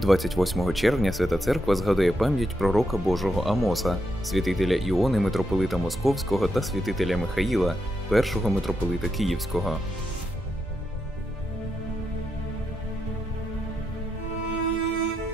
28 червня Свята Церква згадує пам'ять пророка Божого Амоса, святителя Іони, митрополита Московського та святителя Михаїла, першого митрополита Київського.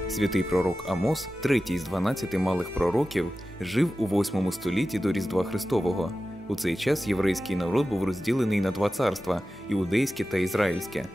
Святий пророк Амос, третій з 12 малих пророків, жив у 8 столітті до Різдва Христового. У цей час єврейський народ був розділений на два царства іудейське та ізраїльське.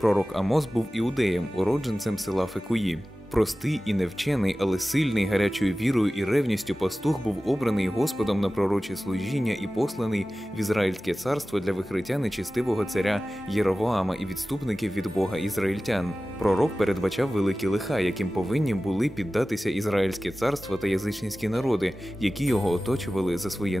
Пророк Амос був іудеєм, уродженцем села Фекуї. Простий і невчений, але сильний гарячою вірою і ревністю пастух був обраний Господом на пророче служіння і посланий в Ізраїльське царство для викриття нечистивого царя Єровоама і відступників від Бога ізраїльтян. Пророк передбачав великі лиха, яким повинні були піддатися Ізраїльське царство та язичницькі народи, які його оточували за своє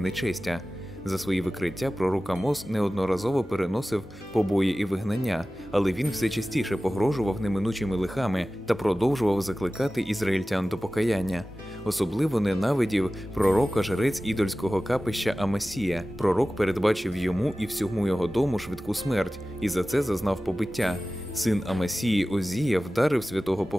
нечестя. За свої викриття пророк Амос неодноразово переносив побої і вигнання, але він все частіше погрожував неминучими лихами та продовжував закликати ізраїльтян до покаяння. Особливо ненавидів пророка жрець ідольського капища Амасія. Пророк передбачив йому і всьому його дому швидку смерть, і за це зазнав побиття. Син Амасії Озія вдарив святого по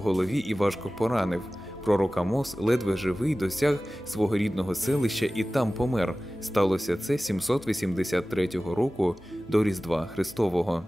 голові і важко поранив. Пророк Амос, ледве живий, досяг свого рідного селища і там помер. Сталося це 783 року до Різдва Христового.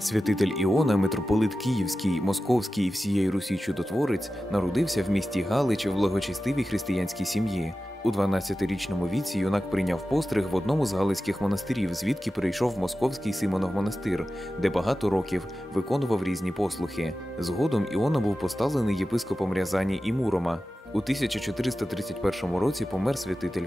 Святитель Іона, митрополит Київський, Московський і всієї Русі чудотворець, народився в місті Галич в благочестивій християнській сім'ї. У 12-річному віці юнак прийняв постриг в одному з галицьких монастирів, звідки перейшов московський Симонов монастир, де багато років виконував різні послухи. Згодом Іона був поставлений єпископом Рязані і Мурома. У 1431 році помер святитель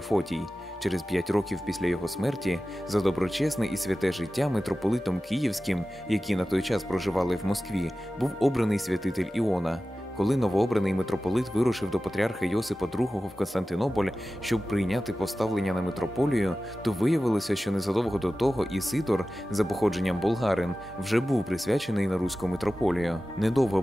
Фотій. Через п'ять років після його смерті за доброчесне і святе життя митрополитом Київським, які на той час проживали в Москві, був обраний святитель Іона. Коли новообраний митрополит вирушив до патріарха Йосипа II в Константинополь, щоб прийняти поставлення на митрополію, то виявилося, що незадовго до того Ісидор, за походженням болгарин, вже був присвячений на руську митрополію. Недовго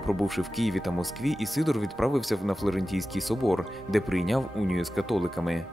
пробувши в Києві та Москві, Ісидор відправився на Флорентійський собор, де прийняв унію з католиками.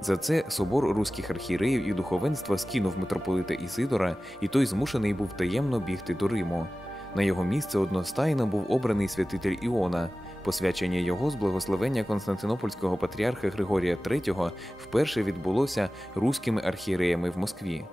За це собор руських архієреїв і духовенства скинув митрополита Ісидора, і той змушений був таємно бігти до Риму. На його місце одностайно був обраний святитель Іона. Посвячення його з благословення Константинопольського патріарха Григорія III вперше відбулося руськими архієреями в Москві.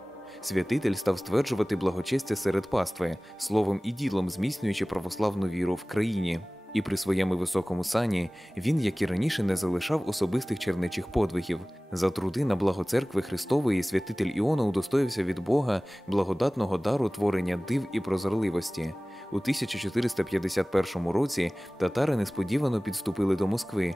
Святитель став стверджувати благочестя серед пастви, словом і ділом зміцнюючи православну віру в країні. І при своєму високому сані він, як і раніше, не залишав особистих черничих подвигів. За труди на благо церкви Христової святитель Іона удостоївся від Бога благодатного дару творення див і прозорливості. У 1451 році татари несподівано підступили до Москви,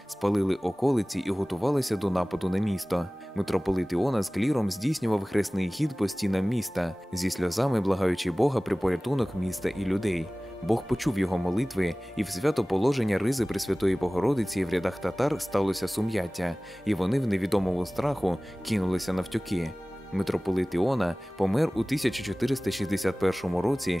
спалили околиці і готувалися до нападу на місто. Митрополит Іона з кліром здійснював хресний хід по стінам міста, зі сльозами благаючи Бога при порятунок міста і людей. Бог почув його молитви, і в святоположення ризи Пресвятої Богородиці в рядах татар сталося сум'яття, і вони в невідомому страху кинулися навтюки. Митрополит Іона помер у 1461 році,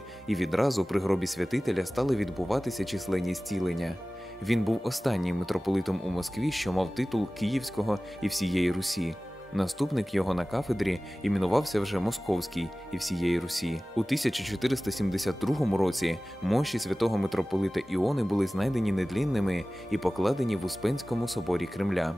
і відразу при гробі святителя стали відбуватися численні зцілення. Він був останнім митрополитом у Москві, що мав титул Київського і всієї Русі. Наступник його на кафедрі іменувався вже Московський і всієї Русі. У 1472 році мощі святого митрополита Іони були знайдені недлінними і покладені в Успенському соборі Кремля.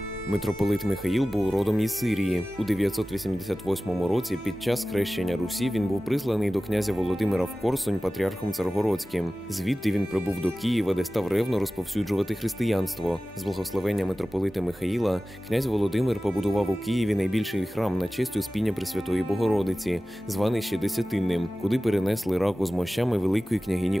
Митрополит Михаїл був родом із Сирії. У 988 році під час хрещення Русі він був присланий до князя Володимира в Корсунь патріархом Царгородським. Звідти він прибув до Києва, де став ревно розповсюджувати християнство. З благословення митрополита Михаїла князь Володимир побудував у Києві найбільший храм на честь Успіння Пресвятої Богородиці, званий ще Десятинним, куди перенесли раку з мощами великої княгині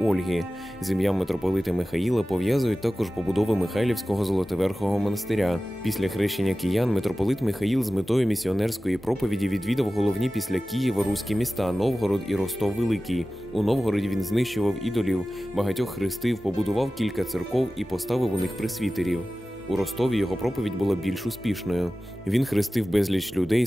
Ольги. З ім'ям митрополита Михаїла пов'язують також побудови Михайлівського золотоверхого монастиря. Після хрещення киян митрополит Михаїл з метою місіонерської проповіді відвідав головні після Києва руські міста Новгород і Ростов Великий. У Новгороді він знищував ідолів, багатьох хрестив, побудував кілька церков і поставив у них присвітерів. У Ростові його проповідь була більш успішною. Він хрестив безліч людей,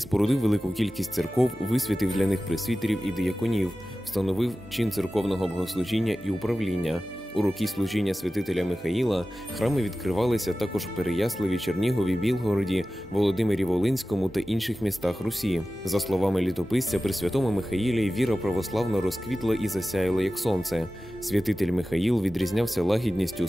спорудив велику кількість церков, висвітив для них присвітерів і дияконів, встановив чин церковного богослужіння і управління. У роки служіння святителя Михаїла храми відкривалися також в Переяславі, Чернігові, Білгороді, Володимирі Волинському та інших містах Русі. За словами літописця, при святому Михаїлі віра православно розквітла і засяяла як сонце. Святитель Михаїл відрізнявся лагідністю,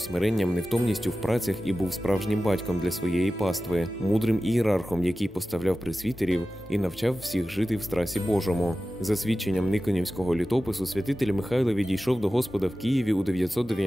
смиренням, невтомністю в працях і був справжнім батьком для своєї пастви, мудрим ієрархом, який поставляв присвітерів і навчав всіх жити в страсі Божому. За свідченням Никонівського літопису, святитель Михайло відійшов до Господа в Києві у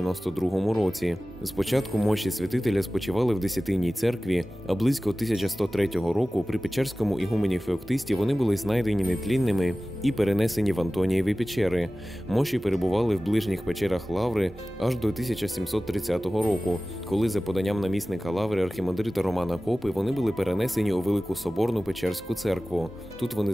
992 році. Спочатку мощі святителя спочивали в Десятинній церкві, а близько 1103 року при Печерському ігумені Феоктисті вони були знайдені нетлінними і перенесені в Антонієві печери. Мощі перебували в ближніх печерах Лаври аж до 1730 року, коли за поданням намісника Лаври архімандрита Романа Копи вони були перенесені у Велику Соборну Печерську церкву. Тут вони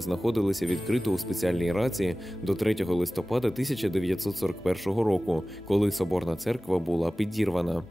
знаходилися відкрито у спеціальній раці до 3 листопада 1941 року, коли Соборна церква була підірвана.